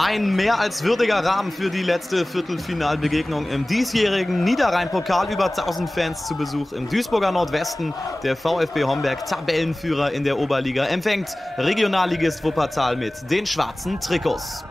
Ein mehr als würdiger Rahmen für die letzte Viertelfinalbegegnung im diesjährigen Niederrhein-Pokal. Über 1000 Fans zu Besuch im Duisburger Nordwesten. Der VfB Homberg, Tabellenführer in der Oberliga, empfängt Regionalligist Wuppertal mit den schwarzen Trikots.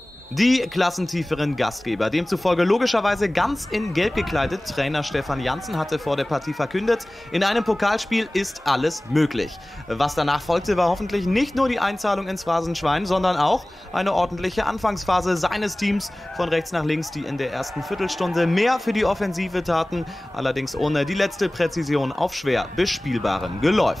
Die klassentieferen Gastgeber, demzufolge logischerweise ganz in Gelb gekleidet, Trainer Stefan Janssen hatte vor der Partie verkündet, in einem Pokalspiel ist alles möglich. Was danach folgte, war hoffentlich nicht nur die Einzahlung ins Phrasenschwein, sondern auch eine ordentliche Anfangsphase seines Teams von rechts nach links, die in der ersten Viertelstunde mehr für die Offensive taten, allerdings ohne die letzte Präzision auf schwer bespielbarem Geläuf.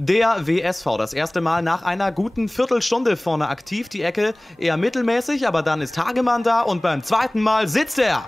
Der WSV das erste Mal nach einer guten Viertelstunde vorne aktiv. Die Ecke eher mittelmäßig, aber dann ist Hagemann da und beim zweiten Mal sitzt er.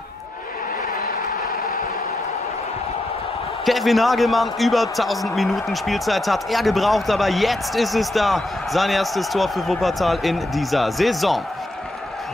Kevin Hagemann, über 1000 Minuten Spielzeit hat er gebraucht, aber jetzt ist es da. Sein erstes Tor für Wuppertal in dieser Saison.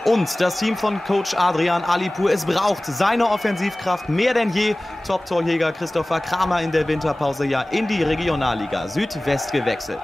Und das Team von Coach Adrian Alipur, es braucht seine Offensivkraft mehr denn je. Top-Torjäger Christopher Kramer in der Winterpause ja in die Regionalliga Südwest gewechselt.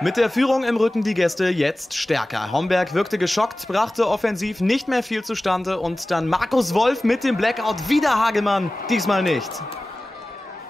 Mit der Führung im Rücken die Gäste jetzt stärker. Homberg wirkte geschockt, brachte offensiv nicht mehr viel zustande und dann Markus Wolf mit dem Blackout. Wieder Hagemann, diesmal nicht.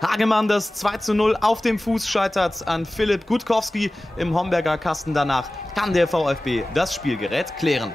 Hagemann das 2 zu 0 auf dem Fuß scheitert an Philipp Gutkowski im Homberger Kasten. Danach kann der VfB das Spielgerät klären.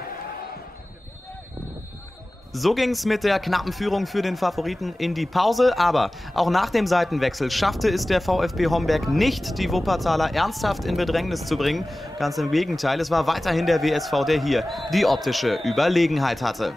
So ging es mit der knappen Führung für den Favoriten in die Pause, aber auch nach dem Seitenwechsel schaffte es der VfB Homberg nicht, die Wuppertaler ernsthaft in Bedrängnis zu bringen. Ganz im Gegenteil, es war weiterhin der WSV, der hier die optische Überlegenheit hatte.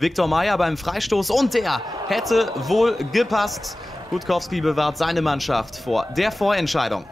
Viktor Meyer beim Freistoß und der hätte wohl gepasst. Gutkowski bewahrt seine Mannschaft vor der Vorentscheidung.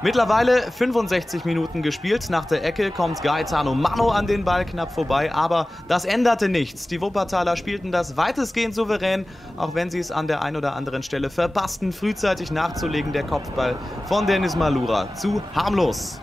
Mittlerweile 65 Minuten gespielt. Nach der Ecke kommt Gaetano Mano an den Ball knapp vorbei, aber das änderte nichts. Die Wuppertaler spielten das weitestgehend souverän, auch wenn sie es an der einen oder anderen Stelle verpassten, frühzeitig nachzulegen. Der Kopfball von Dennis Malura zu harmlos.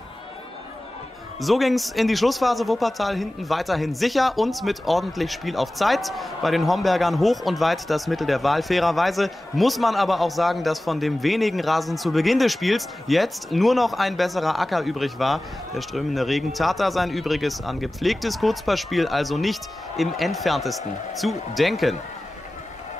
So ging es in die Schlussphase. Wuppertal hinten weiterhin sicher und mit ordentlich Spiel auf Zeit. Bei den Hombergern hoch und weit das Mittel der Wahl. Fairerweise muss man aber auch sagen, dass von dem wenigen Rasen zu Beginn des Spiels jetzt nur noch ein besserer Acker übrig war. Der strömende Regen tat da sein Übriges an gepflegtes Kurzpassspiel, also nicht im entferntesten zu denken.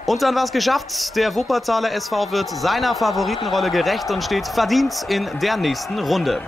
Und dann war es geschafft. Der Wuppertaler SV wird seiner Favoritenrolle gerecht und steht verdient in der nächsten Runde.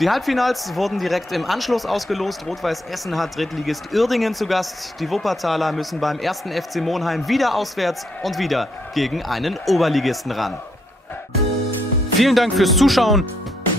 Die Halbfinals wurden direkt im Anschluss ausgelost. Rot-Weiß Essen hat Drittligist Uerdingen zu Gast. Die Wuppertaler müssen beim ersten FC Monheim wieder auswärts und wieder gegen einen Oberligisten ran. Vielen Dank fürs Zuschauen.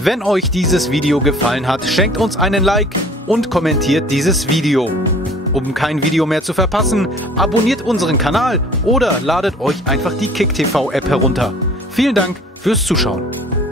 Wenn euch dieses Video gefallen hat, schenkt uns einen Like und kommentiert dieses Video. Um kein Video mehr zu verpassen, abonniert unseren Kanal oder ladet euch einfach die KickTV App herunter. Vielen Dank fürs Zuschauen.